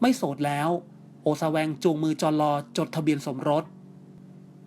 ไม่โสดแล้ว โอซาแวงจูงมือจอลอจดทะเบียนสมรส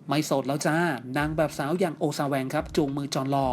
ไม่โสดแล้วจ้านางแบบสาวอย่างโอซาแวงครับจูงมือจอลอ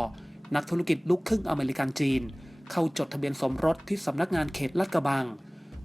นักธุรกิจลูกครึ่งอเมริกันจีน เข้าจดทะเบียนสมรสที่สำนักงานเขตลาดกระบัง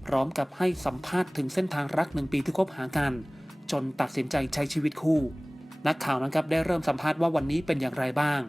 พร้อมกับให้สัมภาษณ์ถึงเส้นทางรักหนึ่งปีที่คบหากัน จนตัดสินใจใช้ชีวิตคู่ นักข่าวนะครับได้เริ่มสัมภาษณ์ว่าวันนี้เป็นอย่างไรบ้าง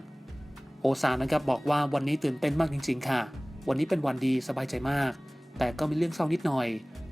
โอซานะครับบอกว่าวันนี้ตื่นเต้นมากจริง ๆ ค่ะ วันนี้เป็นวันดีสบายใจมาก แต่ก็มีเรื่องเศร้านิดหน่อย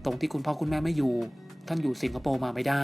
ตรงที่คุณพ่อคุณแม่ไม่อยู่ ท่านอยู่สิงคโปร์มาไม่ได้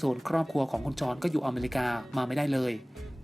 ส่วนครอบครัวของคุณจรก็อยู่อเมริกามาไม่ได้เลย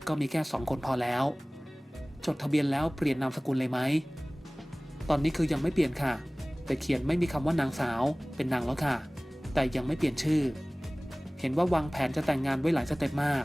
ก็มีแค่สองคนพอแล้ว จดทะเบียนแล้วเปลี่ยนนามสกุลเลยไหม ตอนนี้คือยังไม่เปลี่ยนค่ะ แต่เขียนไม่มีคำว่านางสาวเป็นนางแล้วค่ะ แต่ยังไม่เปลี่ยนชื่อ เห็นว่าวางแผนจะแต่งงานไว้หลายสเต็ปมาก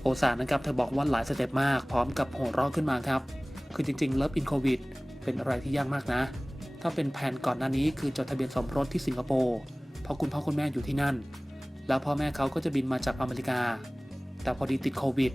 โอซานะครับเธอบอกว่าหลายสเต็ปมาก พร้อมกับโหัวเราะขึ้นมาครับ คือจริงๆเลิฟอินโควิดเป็นอะไรที่ยากมากนะ ถ้าเป็นแผนก่อนหน้านี้คือจดทะเบียนสมรสที่สิงคโปร์เพราะคุณพ่อคุณแม่อยู่ที่นั่น แล้วพ่อแม่เขาก็จะบินมาจากอเมริกา แต่พอดีติดโควิด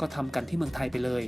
ก็ทำกันที่เมืองไทยไปเลย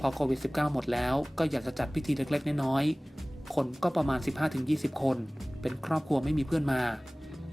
พอโควิด -19 หมดแล้วก็อยากจะจัดพิธีเล็กๆน้อยๆคนก็ประมาณ 15-20 คน เป็นครอบครัวไม่มีเพื่อนมา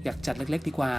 อยากจัดเล็กๆ ดีกว่า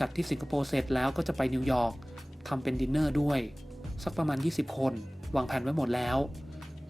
จัดที่สิงคโปร์เสร็จแล้วก็จะไปนิวยอร์กทำเป็นดินเนอร์ด้วย สักประมาณ 20 คน วางแผนไว้หมดแล้ว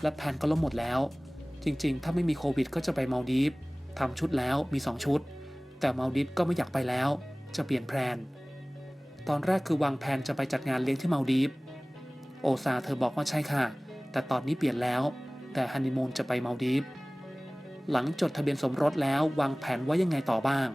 และแผนก็ล่มหมดแล้ว จริง ๆ ถ้าไม่มีโควิด ก็จะไปมาลดีฟทำชุดแล้วมี 2 ชุด แต่มาลดีฟก็ไม่อยากไปแล้ว จะเปลี่ยนแผนตอนแรกคือวางแผนจะไปจัดงานเลี้ยงที่มาลดีฟโอซาเธอบอกว่าใช่ค่ะ แต่ตอนนี้เปลี่ยนแล้ว แต่ฮันนีมูนจะไปมาลดีฟหลังจดทะเบียนสมรสแล้ววางแผนว่ายังไงต่อบ้าง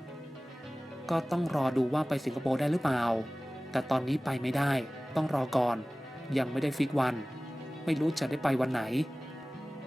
ก็ต้องรอดูว่าไปสิงคโปร์ได้หรือเปล่า แต่ตอนนี้ไปไม่ได้ ต้องรอก่อน ยังไม่ได้ฟิกวัน ไม่รู้จะได้ไปวันไหน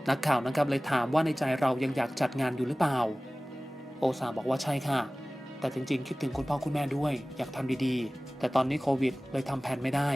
นักข่าวนะครับเลยถามว่าในใจเรายังอยากจัดงานอยู่หรือเปล่า โอซาบอกว่าใช่ค่ะ แต่จริงๆ คิดถึงคุณพ่อคุณแม่ด้วย อยากทำดีๆ แต่ตอนนี้โควิดเลยทำแผนไม่ได้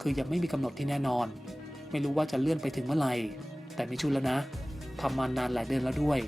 คือยังไม่มีกำหนดที่แน่นอน ไม่รู้ว่าจะเลื่อนไปถึงเมื่อไหร่ แต่มีชุดแล้วนะทำมานานหลายเดือนแล้วด้วย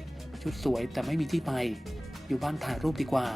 ชุดสวยแต่ไม่มีที่ไป อยู่บ้านถ่ายรูปดีกว่า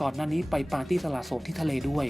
ก่อนหน้านี้ไปปาร์ตี้ตลาดสดที่ทะเลด้วย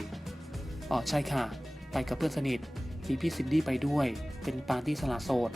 อ๋อใช่ค่ะ ไปกับเพื่อนสนิทมีพี่ซินดี้ไปด้วย เป็นปาร์ตี้สลาโสด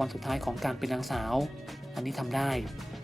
วันสุดท้ายของการเป็นนางสาว อันนี้ทำได้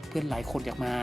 เพื่อนหลายคนอยากมา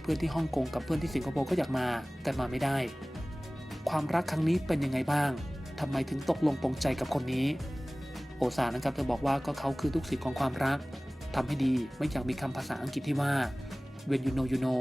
เพื่อนที่ฮ่องกงกับเพื่อนที่สิงคโปร์ก็อยากมา แต่มาไม่ได้ ความรักครั้งนี้เป็นยังไงบ้างทำไมถึงตกลงปรงใจกับคนนี้ โอซานะครับเธอบอกว่าก็เขาคือทุกสิ่งของความรักทำให้ดีไม่อยากมีคำภาษาอังกฤษที่ว่า when you know you know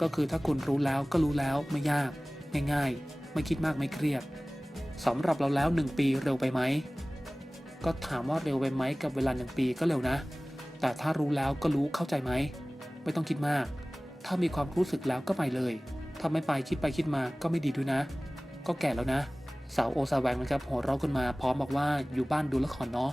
ก็คือถ้าคุณรู้แล้วก็รู้แล้วไม่ยาก ง่ายๆ ไม่คิดมากไม่เครียดสำหรับเราแล้ว 1 ปีเร็วไปไหม ก็ถามว่าเร็วไปไหมกับเวลา1ปีก็เร็วนะ แต่ถ้ารู้แล้วก็รู้เข้าใจไหม ไม่ต้องคิดมาก ถ้ามีความรู้สึกแล้วก็ไปเลย ถ้าไม่ไปคิดไปคิดมาก็ไม่ดีด้วยนะ ก็แก่แล้วนะ สาวโอซาแวงนะครับหัวเราะขึ้นมาพร้อมบอกว่าอยู่บ้านดูละครเนาะ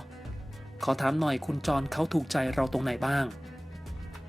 ขอถามหน่อยคุณจรเขาถูกใจเราตรงไหนบ้าง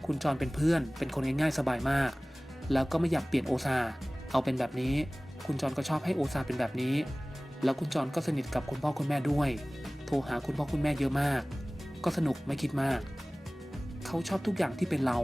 คุณจรเป็นเพื่อน เป็นคนง่ายๆสบายมาก แล้วก็ไม่อยากเปลี่ยนโอซา เอาเป็นแบบนี้ คุณจรก็ชอบให้โอซาเป็นแบบนี้ แล้วคุณจรก็สนิทกับคุณพ่อคุณแม่ด้วย โทรหาคุณพ่อคุณแม่เยอะมาก ก็สนุกไม่คิดมาก เขาชอบทุกอย่างที่เป็นเรา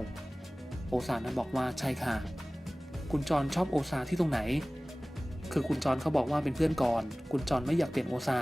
โอซานั้นบอกว่าใช่ค่ะ คุณจรชอบโอซาที่ตรงไหน คือคุณจรเขาบอกว่าเป็นเพื่อนก่อน คุณจรไม่อยากเปลี่ยนโอซา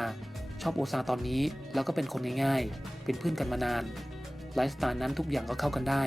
ชอบโอซาตอนนี้แล้วก็เป็นคนง่ายๆ เป็นเพื่อนกันมานาน ไลฟ์สไตล์นั้นทุกอย่างก็เข้ากันได้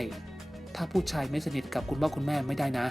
ถ้าผู้ชายไม่สนิทกับคุณพ่อคุณแม่ไม่ได้นะ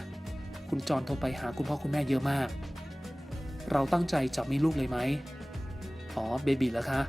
คุณจรโทรไปหาคุณพ่อคุณแม่เยอะมาก เราตั้งใจจะมีลูกเลยไหมอ๋อเบบีแล้วคะ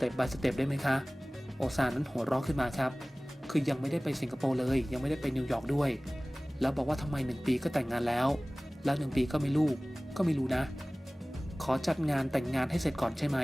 เต็ป by สเต็ปได้ไหมคะ โอซานั้นหัวเราะขึ้นมาครับ คือยังไม่ได้ไปสิงคโปร์เลย ยังไม่ได้ไปนิวยอร์กด้วย แล้วบอกว่าทำไมหนึ่งปีก็แต่งงานแล้ว แล้วหนึ่งปีก็มีลูก ก็ไม่รู้นะ ขอจัดงานแต่งงานให้เสร็จก่อนใช่ไหม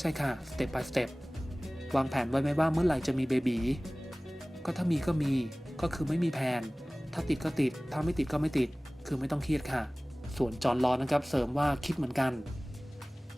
ใช่ค่ะ สเต็ป by สเต็ป วางแผนไว้ไหมว่าเมื่อไหร่จะมีเบบีก็ถ้ามีก็มี ก็คือไม่มีแผน ถ้าติดก็ติด ถ้าไม่ติดก็ไม่ติด คือไม่ต้องเครียดค่ะ ส่วนจอร์นลอนะครับ เสริมว่าคิดเหมือนกัน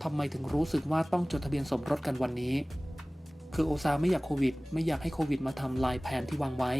ทำไมถึงรู้สึกว่าต้องจดทะเบียนสมรสกันวันนี้ คือโอซาไม่อยากโควิด ไม่อยากให้โควิดมาทำลายแผนที่วางไว้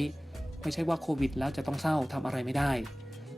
ไม่ใช่ว่าโควิดแล้วจะต้องเศร้าทำอะไรไม่ได้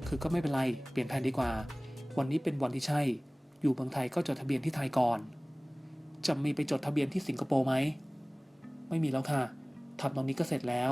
คือก็ไม่เป็นไรเปลี่ยนแผนดีกว่า วันนี้เป็นวันที่ใช่ อยู่เมืองไทยก็จดทะเบียนที่ไทยก่อน จะมีไปจดทะเบียนที่สิงคโปร์ไหม ไม่มีแล้วค่ะทำตรงนี้ก็เสร็จแล้ว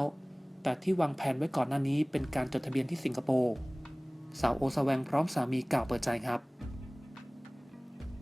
แต่ที่วางแผนไว้ก่อนหน้านี้เป็นการจดทะเบียนที่สิงคโปร์สาวโอซาแวงพร้อมสามีกล่าวเปิดใจครับ